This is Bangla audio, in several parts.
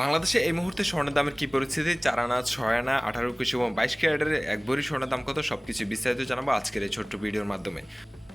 বাংলাদেশে এই মুহূর্তে স্বর্ণের দামের কি পরিস্থিতি? চার আনা ছয় আনা আঠারো কিছু এবং বাইশ ক্যারেটের এক ভরি স্বর্ণের দাম কত? সব কিছু বিস্তারিত জানাব আজকের এই ছোট্ট ভিডিওর মাধ্যমে।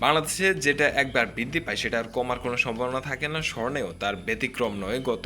বাংলাদেশে যেটা একবার বৃদ্ধি পায় সেটা আর কমার কোনো সম্ভাবনা থাকে না। স্বর্ণেও তার ব্যতিক্রম নয়। গত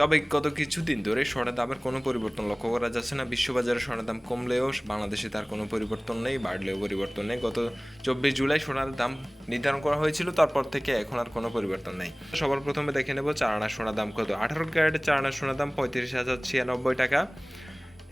তবে গত কিছুদিন ধরে স্বর্ণের দামের কোনো পরিবর্তন লক্ষ্য করা যাচ্ছে না। বিশ্ববাজারে স্বর্ণের দাম কমলেও বাংলাদেশে তার কোনো পরিবর্তন নেই, বাড়লেও পরিবর্তন নেই। গত চব্বিশ জুলাই সোনার দাম নির্ধারণ করা হয়েছিল, তারপর থেকে এখন আর কোনো পরিবর্তন নেই। সবার প্রথমে দেখে নেব চার আনা সোনার দাম কত। আঠারো ক্যারেটের চার আনা সোনার দাম পঁয়ত্রিশ হাজার ছিয়ানব্বই টাকা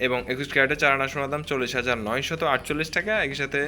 এবং একুশ ক্যারেটের চার আনা সোনার দাম চল্লিশ হাজার নয়শত আটচল্লিশ টাকা। একই সাথে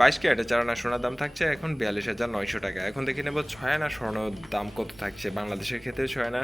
বাইশ ক্যারেটের চার আনা সোনার দাম থাকছে এখন বিয়াল্লিশ হাজার নয়শো টাকা। এখন দেখে নেব ছয় আনা স্বর্ণ দাম কত থাকছে। বাংলাদেশের ক্ষেত্রে ছয় আনা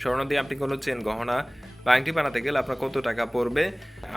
স্বর্ণ দিয়ে আপনি কোনো চেন, গহনা বা আংটি বানাতে গেলে আপনার কত টাকা পড়বে?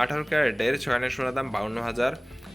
আঠারো ক্যারেটের ছয় আনার সোনার দাম বাউন্ন হাজার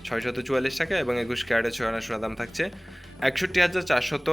ছয়শত চুয়াল্লিশ টাকা এবং একুশ ক্যারেটের ছয় আনার সোনার দাম থাকছে একষট্টি হাজার চারশত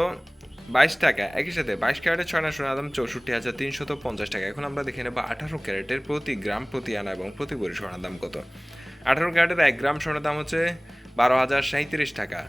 বাইশ টাকা। একই সাথে বাইশ ক্যারেটের ছয় আনার সোনার দাম চৌষট্টি হাজার তিনশত পঞ্চাশ টাকা। এখন আমরা দেখে নেব আঠারো ক্যারেটের প্রতি গ্রাম, প্রতি আনা এবং প্রতি ভরি সোনার দাম কত। আঠারো ক্যারেটের এক গ্রাম সোনার দাম হচ্ছে বারো হাজার সাঁত্রিশ টাকা।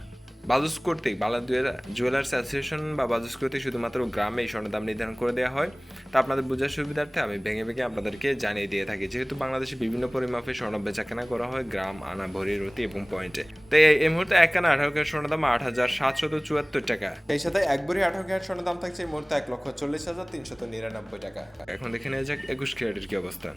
বাজুস কর্তৃক বাংলাদেশ জুয়েলার্স অ্যাসোসিয়েশন বা বাজুস কর্তৃক শুধুমাত্র গ্রামে স্বর্ণের দাম নির্ধারণ করে দেওয়া হয়। তা আপনাদের বোঝার সুবিধার্থে আমি ভেঙে ভেঙে আপনাদেরকে জানিয়ে দিয়ে থাকি যেহেতু বাংলাদেশে বিভিন্ন পরিমাপে স্বর্ণ বেচা কেনা করা হয় গ্রাম আনা ভরি রতি এবং পয়েন্টে। তো এই- এই মুহূর্তে এক আনা আঠারো ক্যারেট স্বর্ণের দাম আট হাজার সাতশত চুয়াত্তর টাকা। এই সাথে এক ভরি আঠারো ক্যারেট স্বর্ণের দাম থাকছে এই মুহূর্তে এক লক্ষ চল্লিশ হাজার তিনশত নিরানব্বই টাকা। এখন দেখে নেওয়া যাক একুশ ক্যারেটের কি অবস্থা।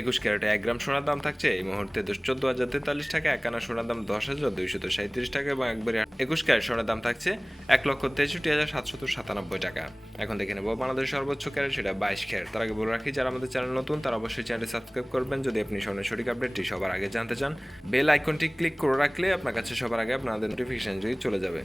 একুশ ক্যারেটে এক গ্রাম সোনার দাম থাকছে। এই মুহূর্তে চোদ্দ হাজার তেতাল্লিশ টাকা এক আনা সোনার দাম দশ হাজার দুইশত সাঁত্রিশ টাকা এবং একবারে একুশ ক্যারেট সোনার দাম থাকছে এক লক্ষ তেষট্টি হাজার সাতশত সাতানব্বই টাকা। এখন দেখে নেব বাংলাদেশের সর্বোচ্চ ক্যারেট, সেটা বাইশ ক্যারেট। তার আগে বলে রাখি, যারা আমাদের চ্যানেল নতুন, তারা অবশ্যই চ্যানেলটি সাবস্ক্রাইব করবেন। যদি আপনি স্বর্ণের সঠিক আপডেটটি সবার আগে জানতে চান, বেল আইকনটি ক্লিক করে রাখলে আপনার কাছে সবার আগে আপনাদের নোটিফিকেশন যদি চলে যাবে।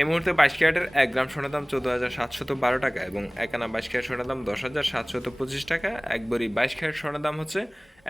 এই মুহূর্তে বাইশ ক্যারেটের এক গ্রাম সোনার দাম চোদ্দ হাজার সাতশত বারো টাকা এবং এক আনা বাইশ ক্যারেট সোনার দাম দশ হাজার সাতশত পঁচিশ টাকা। একবারই বাইশ ক্যারেট সোনার দাম হচ্ছে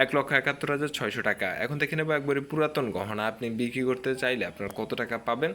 এক লক্ষ একাত্তর হাজার ছয়শো টাকা। এখন দেখে নেব একবারই পুরাতন গহনা। আপনি বিক্রি করতে চাইলে আপনার কত টাকা পাবেন?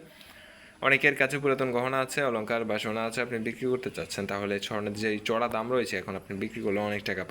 অনেকের কাছে পুরাতন গহনা আছে অলঙ্কার বা সোনা আছে, আপনি বিক্রি করতে চাচ্ছেন, তাহলে স্বর্ণের যে চড়া দাম রয়েছে, এখন আপনি বিক্রি করলে অনেক টাকা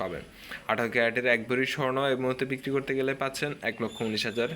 পাবেন। আঠারো ক্যারেটের এক ভরি স্বর্ণ এই মুহূর্তে বিক্রি করতে গেলে পাচ্ছেন এক লক্ষ উনিশ হাজার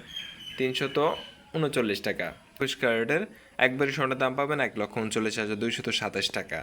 তিনশত উনচল্লিশ টাকা। একুশ ক্যারেটের একবারই স্বর্ণের দাম পাবেন এক লক্ষ উনচল্লিশ হাজার দুইশত সাতাশ টাকা।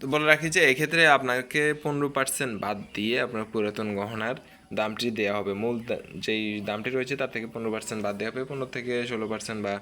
তো বলে রাখি যে এক্ষেত্রে আপনাকে পনেরো পার্সেন্ট বাদ দিয়ে আপনার পুরাতন গহনার দামটি দেওয়া হবে। মূল যেই দামটি রয়েছে তার থেকে পনেরো পার্সেন্ট বাদ দেওয়া হবে। পনেরো থেকে ষোলো পার্সেন্ট বা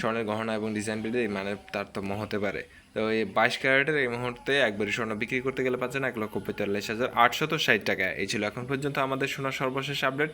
স্বর্ণের গহনা এবং ডিজাইন পেলে মানে তারতম্য হতে পারে। তো এই বাইশ ক্যারেটের এই মুহূর্তে একবারই স্বর্ণ বিক্রি করতে গেলে পাচ্ছেন এক লক্ষ পঁয়তাল্লিশ হাজার আটশত ষাট টাকা। এই ছিল এখন পর্যন্ত আমাদের শোনা সর্বশেষ আপডেট।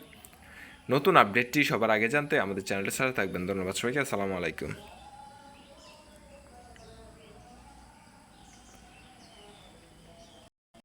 নতুন আপডেটটি সবার আগে জানতে আমাদের চ্যানেলটা সাথে থাকবেন। ধন্যবাদ সবাইকে। আসসালামু আলাইকুম।